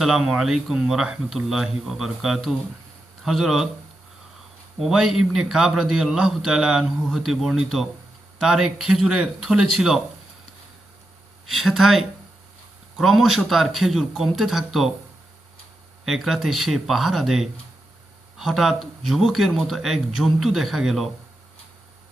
আসসালামু আলাইকুম রহমতুল্লাহি ওবরকাত। হজরত ওবাই ইবনে কাব রাদি আল্লাহ আনহু হতে বর্ণিত, তার এক খেজুরের থলে ছিল। সেথায় ক্রমশ তার খেজুর কমতে থাকত। এক রাতে সে পাহারা দেয়। হঠাৎ যুবকের মতো এক জন্তু দেখা গেল।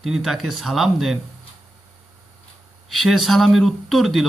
তিনি তাকে সালাম দেন। সে সালামের উত্তর দিল।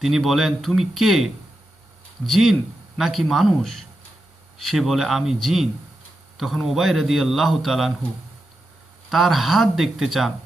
তিনি বলেন, তুমি কে? জিন নাকি মানুষ? সে বলে, আমি জিন। তখন ওবাই রদি আল্লাহ তালানহু তার হাত দেখতে চান।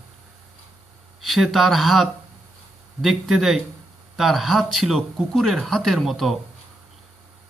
সে তার হাত দেখতে দেয়, তার হাত ছিল কুকুরের হাতের মতো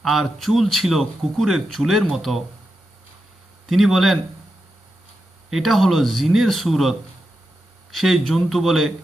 আর চুল ছিল কুকুরের চুলের মতো। তিনি বলেন, এটা হলো জিনের সুরত। সেই জন্তু বলে,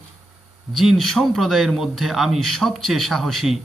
জিন সম্প্রদায়ের মধ্যে আমি সবচেয়ে সাহসী।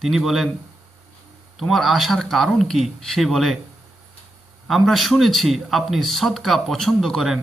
তিনি বলেন, তোমার আসার কারণ কি? সে বলে, আমরা শুনেছি আপনি সৎকা পছন্দ করেন,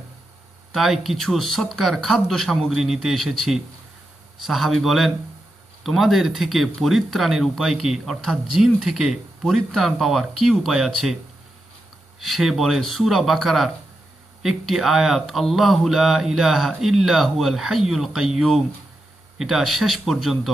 তাই কিছু সৎকার খাদ্য সামগ্রী নিতে এসেছি। সাহাবি বলেন, তোমাদের থেকে পরিত্রাণের উপায় কি? অর্থাৎ জিন থেকে পরিত্রাণ পাওয়ার কি উপায় আছে? সে বলে, সুরা বাকারার একটি আয়াত আল্লাহুলা ইলাহা ইল্লাহু আল হাইয়ুল কাইয়ুম এটা শেষ পর্যন্ত।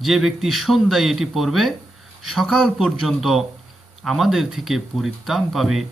যে ব্যক্তি সন্ধ্যায় এটি পড়বে, সকাল পর্যন্ত আমাদের থেকে পরিত্রাণ পাবে।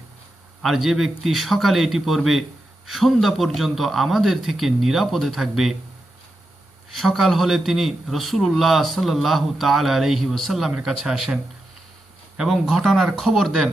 আর যে ব্যক্তি সকালে এটি পড়বে, সন্ধ্যা পর্যন্ত আমাদের থেকে নিরাপদে থাকবে। সকাল হলে তিনি রসুল্লাহ সাল্লাহ তাল আলহি ওসাল্লামের কাছে আসেন এবং ঘটনার খবর দেন।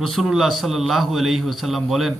রসুল্লাহ সাল্লাহ আলহি ওসাল্লাম বলেন,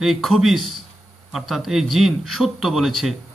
এই খবিস, অর্থাৎ এই জিন সত্য বলেছে।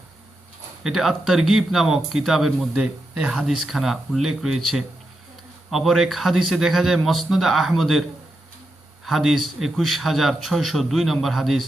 এটি আত্মারগিব নামক কিতাবের মধ্যে এই হাদিসখানা উল্লেখ রয়েছে। অপর এক হাদিসে দেখা যায়, মসনদা আহমদের হাদিস, একুশ হাজার ছয়শো দুই নম্বর হাদিস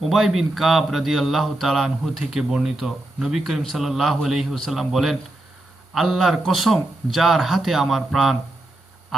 ওবাই বিন কাব রাদি আল্লাহ তালানহু থেকে বর্ণিত। নবী করিম সাল্লাহ আলহি ওসাল্লাম বলেন, আল্লাহর কসম, যার হাতে আমার প্রাণ,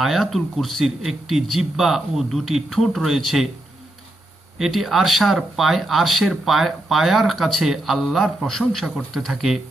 আয়াতুল কুরসির একটি জিব্বা ও দুটি ঠোঁট রয়েছে এটি আরশার পায়, আরশের পায়ার কাছে আল্লাহর প্রশংসা করতে থাকে।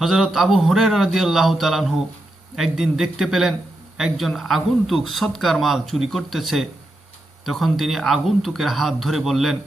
হজরত আবু হরের রাদি আল্লাহ তালানহু একদিন দেখতে পেলেন একজন আগন্তুক সৎকার মাল চুরি করতেছে। তখন তিনি আগন্তুকের হাত ধরে বললেন,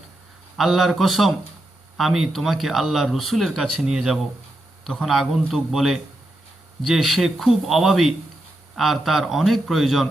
আল্লাহর কসম, আমি তোমাকে আল্লাহর রসুলের কাছে নিয়ে যাব। তখন আগন্তুক বলে, যে সে খুব অভাবী আর তার অনেক প্রয়োজন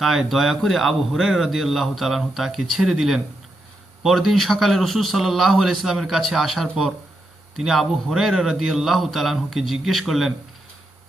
তাই দয়া করে আবু হুরাই রাদি আল্লাহ তালাহু তাকে ছেড়ে দিলেন। পরদিন সকালে রসুল সাল্লাহ ইসলামের কাছে আসার পর তিনি আবু হুরাই রাদি আল্লাহ তালাহুকে জিজ্ঞেস করলেন,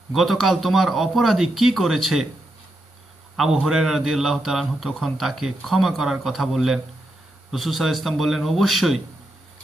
গতকাল তোমার অপরাধী কি করেছে? আবু হুরাই রাদি আল্লাহ তালাহু তখন তাকে ক্ষমা করার কথা বললেন। রসুল সাল্লাহ ইসলাম বললেন, অবশ্যই,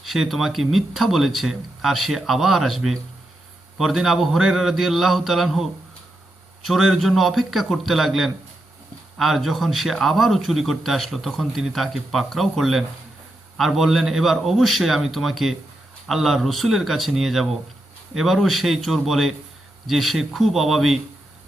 সে তোমাকে মিথ্যা বলেছে আর সে আবার আসবে। পরদিন আবু হরের রাদি আল্লাহ তালাহু চোরের জন্য অপেক্ষা করতে লাগলেন। আর যখন সে আবারও চুরি করতে আসলো, তখন তিনি তাকে পাকড়াও করলেন আর বললেন, এবার অবশ্যই আমি তোমাকে আল্লাহর রসুলের কাছে নিয়ে যাব। এবারও সেই চোর বলে যে সে খুব অভাবী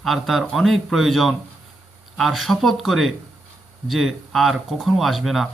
আর তার অনেক প্রয়োজন আর শপথ করে যে আর কখনো আসবে না।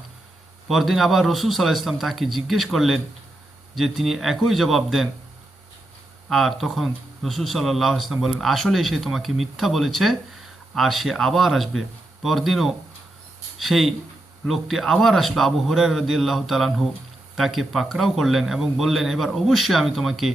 পরদিন আবার রসুল সাল্লাহ ইসলাম তাকে জিজ্ঞেস করলেন যে তিনি একই জবাব দেন। আর তখন রসুল সাল্লাহ ইসলাম বলেন আসলে সে তোমাকে মিথ্যা বলেছে আর সে আবার আসবে। পরদিনও সেই লোকটি আবার আসলো। আবু হরার রদি আল্লাহ তালানহু তাকে পাকড়াও করলেন এবং বললেন, এবার অবশ্যই আমি তোমাকে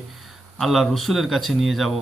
আল্লাহ রসুলের কাছে নিয়ে যাব।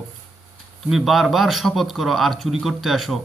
তুমি বারবার শপথ করো, আর চুরি করতে আসো।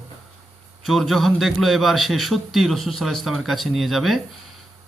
চোর যখন দেখল এবার সে সত্যি রসুল সাল্লাহ ইসলামের কাছে নিয়ে যাবে,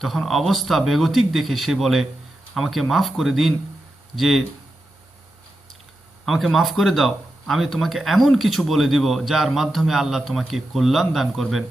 তখন অবস্থা বেগতিক দেখে সে বলে, আমাকে মাফ করে দিন, যে আমাকে মাফ করে দাও। আমি তোমাকে এমন কিছু বলে দিব যার মাধ্যমে আল্লাহ তোমাকে কল্যাণ দান করবেন।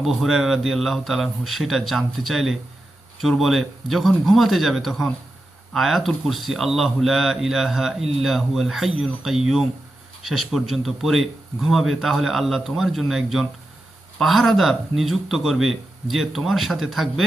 আবু হুরারি আল্লাহ তালাহু সেটা জানতে চাইলে চোর বলে, যখন ঘুমাতে যাবে তখন আয়াতুল কুরসি, আল্লাহ ইলাহা ইল্লাহু আল হাইয়ুল কাইয়ুম শেষ পর্যন্ত পরে ঘুমাবে। তাহলে আল্লাহ তোমার জন্য একজন পাহারাদার নিযুক্ত করবে যে তোমার সাথে থাকবে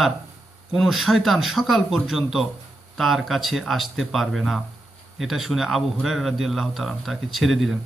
আর কোনো শয়তান সকাল পর্যন্ত তার কাছে আসতে পারবে না। এটা শুনে আবু হুরার রাদি আল্লাহ তালাম তাকে ছেড়ে দিলেন।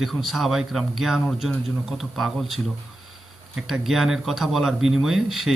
দেখুন সাহাবাইকরাম জ্ঞান অর্জনের জন্য কত পাগল ছিল। একটা জ্ঞানের কথা বলার বিনিময়ে সে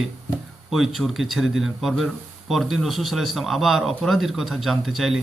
ওই চোরকে ছেড়ে দিলেন। পর্বের পরদিন রসুল সাল্লাহ ইসলাম আবার অপরাধীর কথা জানতে চাইলে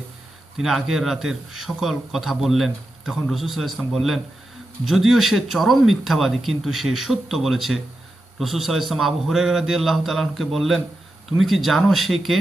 তিনি আগের রাতের সকল কথা বললেন। তখন রসুল সাল্লাহ ইসলাম বললেন, যদিও সে চরম মিথ্যাবাদী, কিন্তু সে সত্য বলেছে। রসুল সাল্লাহ ইসলাম আবু হুরাই রাদি আল্লাহ তালাহকে বললেন, তুমি কি জানো সে কে?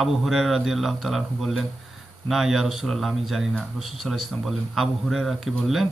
আবু হুরাই রাদি আল্লাহ তালাহু বললেন না, ইয়া রসুল্লাহ আমি জানি না। রসুল সাল্লাহ ইসলাম বললেন, আবু হুরাইরাকে বললেন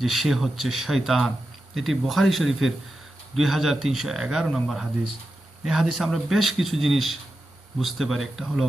যে সে হচ্ছে শৈতান এটি বখারি শরীফের দুই হাজার তিনশো এগারো নম্বর হাদিস। এই হাদিসে আমরা বেশ কিছু জিনিস বুঝতে পারি। একটা হলো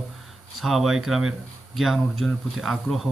সাহাবা ইকরামের জ্ঞান অর্জনের প্রতি আগ্রহ।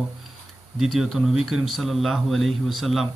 দ্বিতীয়ত নবী করিম সাল্লাহ আলহি ওসাল্লাম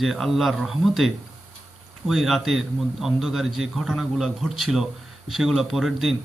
যে আল্লাহর রহমতে ওই রাতের অন্ধকারে যে ঘটনাগুলো ঘটছিল, সেগুলো পরের দিন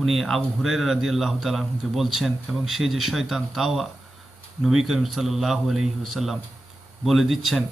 উনি আবু হুরাই রাদি আল্লাহ তালাহকে বলছেন এবং সে যে শয়তান তাও নবী করিম সাল্লাহ আলহি ওসাল্লাম বলে দিচ্ছেন,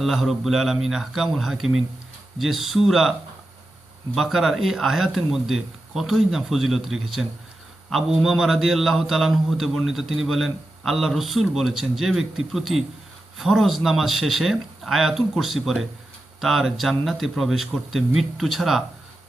আল্লাহ রব্বুল আলমিন আহকামুল হাকিমিন, যে সুরা বাকারার এই আয়াতের মধ্যে কতই না ফজিলত রেখেছেন। আবু উমামা রাদি আল্লাহ তালানহু হতে বর্ণিত তিনি বলেন, আল্লাহ রসুল বলেছেন, যে ব্যক্তি প্রতি ফরজ নামাজ শেষে আয়াতুল কুরসি পরে তার জান্নাতে প্রবেশ করতে মৃত্যু ছাড়া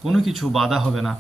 কোনো কিছু বাধা হবে না।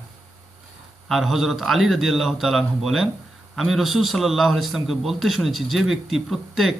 আর হজরত আলী রাদি আল্লাহ তালানহু বলেন, আমি রসুল সাল্লাহ ইসলামকে বলতে শুনেছি যে ব্যক্তি প্রত্যেক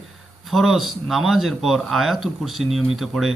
ফরজ নামাজের পর আয়াতুল কুরসি নিয়মিত পড়ে,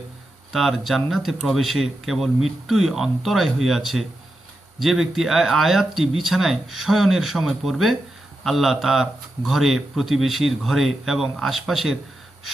তার জান্নাতে প্রবেশে কেবল মৃত্যুই অন্তরায় হইয়াছে যে ব্যক্তি আয়াতটি বিছানায় শয়নের সময় পড়বে, আল্লাহ তার ঘরে, প্রতিবেশীর ঘরে এবং আশপাশের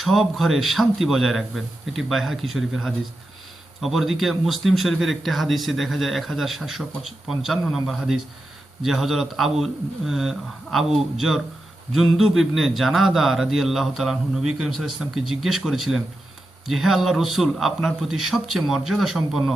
সব ঘরে শান্তি বজায় রাখবেন। এটি বাইহাকি শরীফের হাদিস। অপরদিকে মুসলিম শরীফের একটি হাদিসে দেখা যায় এক হাজার সাতশো পঞ্চান্ন নম্বর হাদিস, যে হজরত আবু আবু জর জুন্দুব ইবনে জানাদা রাদি আল্লাহ তালাহু নবী করিম সাল্লাহ ইসলামকে জিজ্ঞেস করেছিলেন যে, হে আল্লাহ রসুল, আপনার প্রতি সবচেয়ে মর্যাদা সম্পন্ন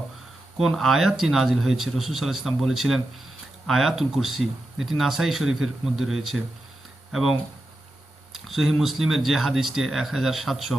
কোন আয়াতটি নাজিল হয়েছে? রসুল সাল্লাহ ইসলাম বলেছিলেন, আয়াতুল কুরসি। এটি নাসাই শরীফের মধ্যে রয়েছে এবং সহি মুসলিমের যে হাদিসটি এক হাজার সাতশো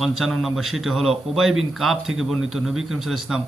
পঞ্চান্ন নম্বর সেটি হলো ওবাই বিন কাব থেকে বর্ণিত নবী করিম ইসলাম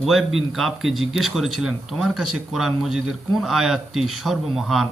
ওবাইব বিন কাবকে জিজ্ঞেস করেছিলেন, তোমার কাছে কোরআন মজিদের কোন আয়াতটি সর্বমহান?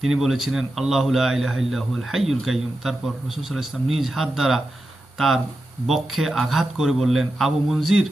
তিনি বলেছিলেন আল্লাহুল হাইয়ুল কাইয়ুম। তারপর রসুল সাল্লাহ ইসলাম নিজ হাত দ্বারা তার বক্ষে আঘাত করে বললেন, আবু মঞ্জির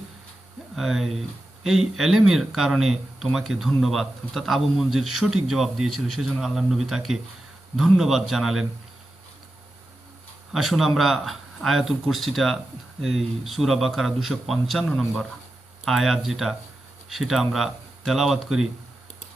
এই- এই এলেমের কারণে তোমাকে ধন্যবাদ। অর্থাৎ আবু মঞ্জির সঠিক জবাব দিয়েছিল, সেজন্য আল্লাহ নবী তাকে ধন্যবাদ জানালেন। আসুন আমরা আয়াতুল কুরসিটা এই সুরা বাকারা দুশো পঞ্চান্ন নম্বর আয়াত যেটা সেটা আমরা তেলাওয়াত করি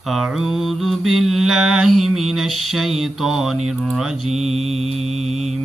أعوذ بالله من الشيطان الرجيم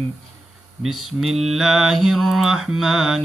بسم الله الرحمن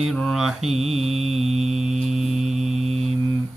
الرحيم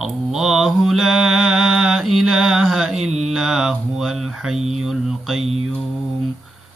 الله لا إله إلا هو الحي القيوم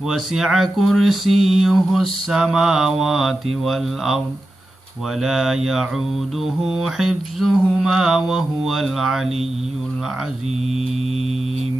وسع كرسيه السماوات والأرض ولا يعوده حفظهما وهو العلي العظيم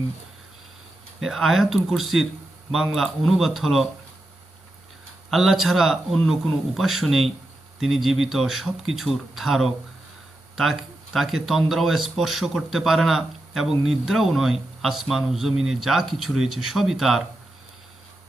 আয়াতুল কুরসির বাংলা অনুবাদ হলো আল্লাহ ছাড়া অন্য কোনো উপাস্য নেই তিনি জীবিত সব কিছুর ধারক তাক- তাকে তন্দ্রাও স্পর্শ করতে পারে না এবং নিদ্রাও নয় আসমান ও জমিনে যা কিছু রয়েছে সবই তার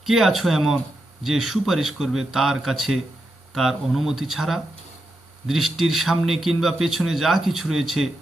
কে আছো এমন যে সুপারিশ করবে তার কাছে তার অনুমতি ছাড়া? দৃষ্টির সামনে কিংবা পেছনে যা কিছু রয়েছে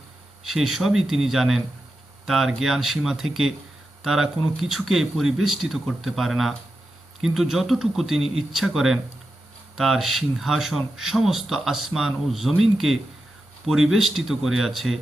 সেই সবই তিনি জানেন। তার জ্ঞান সীমা থেকে তারা কোনো কিছুকে পরিবেষ্টিত করতে পারে না। কিন্তু যতটুকু তিনি ইচ্ছা করেন, তার সিংহাসন সমস্ত আসমান ও জমিনকে পরিবেষ্টিত করে আছে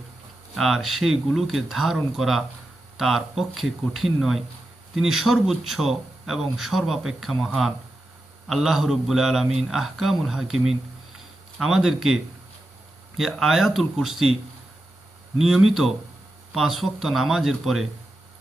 আর সেইগুলোকে ধারণ করা তার পক্ষে কঠিন নয়। তিনি সর্বোচ্চ এবং সর্বাপেক্ষা মহান। আল্লাহ রব্বুল আলমিন, আহকামুল হাকিমিন, আমাদেরকে এ আয়াতুল কুরসি নিয়মিত পাঁচ ওয়াক্ত নামাজের পরে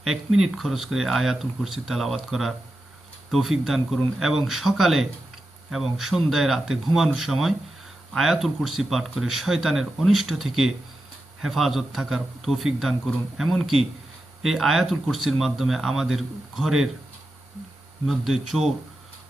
এক মিনিট খরচ করে আয়াতুল কুরসি তেলাওয়াত করার তৌফিক দান করুন এবং সকালে এবং সন্ধ্যায় রাতে ঘুমানোর সময় আয়াতুল কুরসি পাঠ করে শয়তানের অনিষ্ট থেকে হেফাজত থাকার তৌফিক দান করুন। এমনকি এই আয়াতুল কুরসির মাধ্যমে আমাদের ঘরের মধ্যে চোর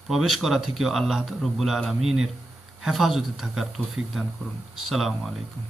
প্রবেশ করা থেকেও আল্লাহ রব্বুল আলমিনের হেফাজতে থাকার তৌফিক দান করুন। আসসালামু আলাইকুম।